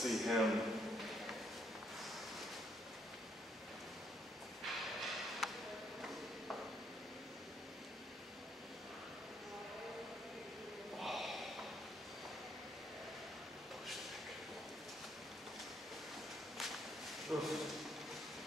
see him.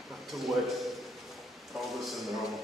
Not too wet. All this in the room.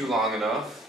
Took long enough.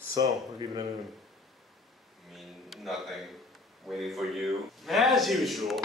So, what have you been doing? I mean, nothing. Waiting for you. As usual.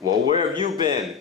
Well, where have you been?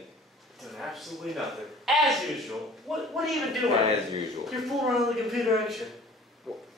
Doing absolutely nothing. As usual. What, what do you even doing? As usual. You're fooling around on the computer, aren't you?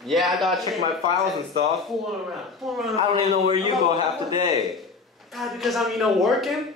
Yeah, I gotta check my files and stuff. Fooling around. Fooling around. I don't even know where you go half the day. God, because I'm, you know, working?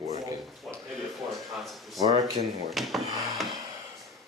Working. What, maybe a concept. Working, working.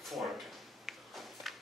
Foreign.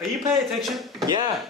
Are you paying attention? Yeah.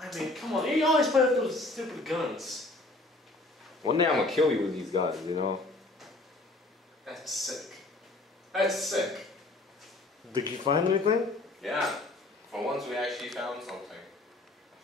I mean, come on. You always play with those stupid guns. One day I'm gonna kill you with these guns, you know? That's sick. That's sick. Did you find anything? Yeah. For once we actually found something.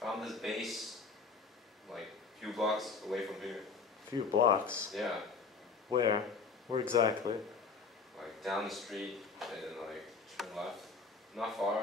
I found this base, like, a few blocks away from here. A few blocks. Yeah. Where? Where exactly? Like, down the street, and then, like, turn left. Not far.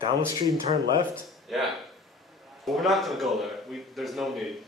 Down the street and turn left? Yeah. Well, we're not gonna go there. We, there's no need.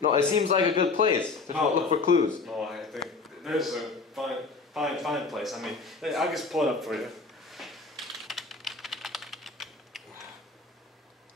No, it seems like a good place. Just Oh. look for clues. No, I think there's a fine, fine, fine place. I mean, I'll just pull it up for you.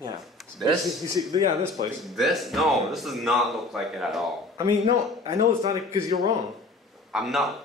Yeah. This? You see, yeah, this place. This? No, this does not look like it at all. I mean, no, I know it's not because you're wrong. I'm not.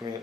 I mean,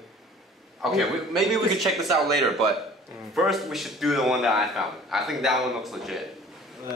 Okay, we, maybe we could check this out later, but Mm. first we should do the one that I found. I think that one looks legit. uh,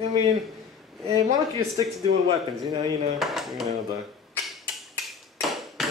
I mean, eh, why don't you stick to doing weapons? You know, you know, you know the.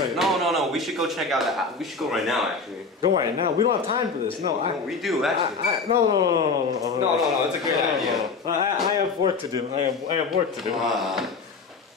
Wait, No, no, no. We should go check out that. We should go right now, actually. Go right now. We don't have time for this. No, I. we do actually. I, no, no, no, no, no, no. No, no, no. It's a great No, no, idea. no, no. I, I have work to do. I have, I have work to do. Ah.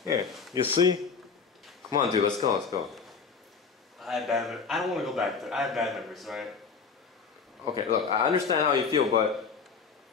Yeah, you see? come on, dude. Let's go. Let's go. I have bad. mem- I don't want to go back there. I have bad memories, right? Okay, look. I understand how you feel, but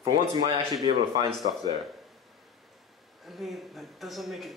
for once, you might actually be able to find stuff there. I mean, that doesn't make it.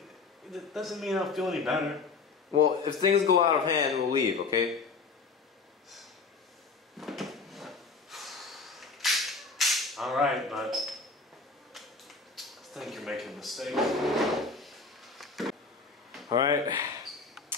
It doesn't mean I'll feel any better. Well, if things go out of hand, we'll leave. Okay? All right, but I think you're making a mistake. All right.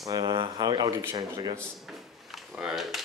Uh, I'll, I'll get changed, I guess. All right.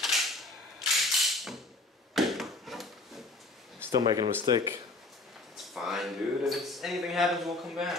Still making a mistake. It's fine, dude. If anything happens, we'll come back.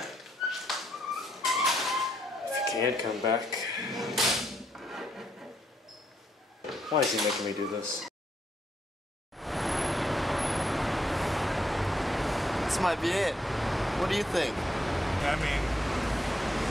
If you can't come back. Why is he making me do this? This might be it. What do you think? I mean,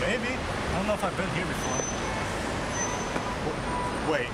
maybe. I don't know if I've been here before. Wait.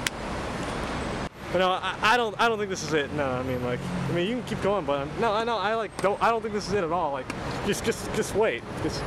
But no, I, I don't. I don't think this is it. No, I mean, like, I mean, you can keep going, but I'm, no, I know. I like don't. I don't think this is it at all. Like, just, just, just wait. Just.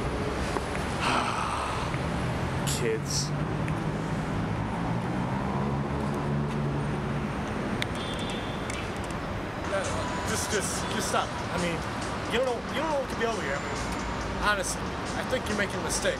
Kids. Just, just, just stop. I mean, you don't know. You don't know what could be over here. I mean, honestly, I think you're making a mistake.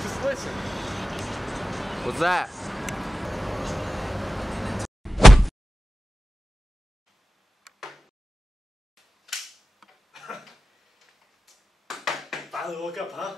Just listen. What's that? Finally woke up, huh?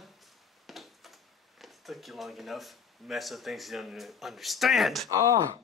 Took you long enough. Mess with things you don't understand. Oh.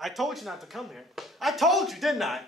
I told you not to come here. I told you, didn't I?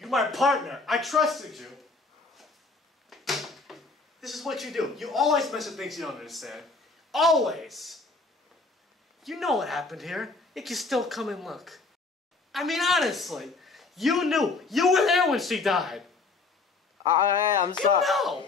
You're my partner. I trusted you. This is what you do. You always mess with things you don't understand. Always. You know what happened here. It can still come and look. I mean, honestly, you knew. You were there when she died. I, I'm You sorry. know.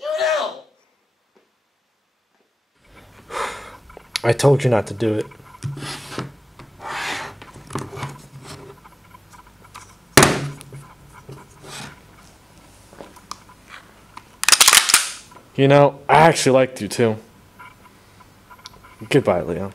You know! I told you not to do it. You know, I actually liked you too. Goodbye, Leo.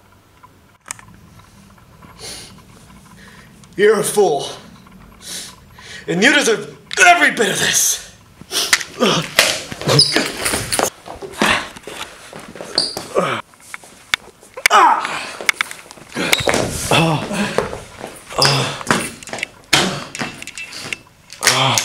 You're a fool. And you deserve every bit of this. Ugh. Uh,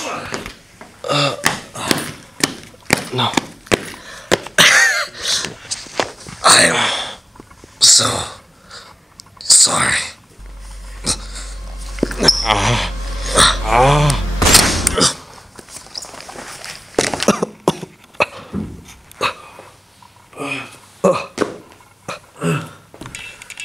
uh, no. I am so sorry.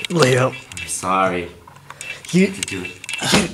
Leo, I'm sorry. you, Do it.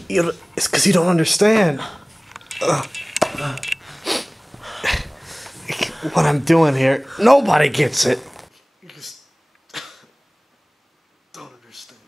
you, you it's because you don't understand. What I'm doing here, nobody gets it. You just don't understand.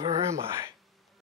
Where am I?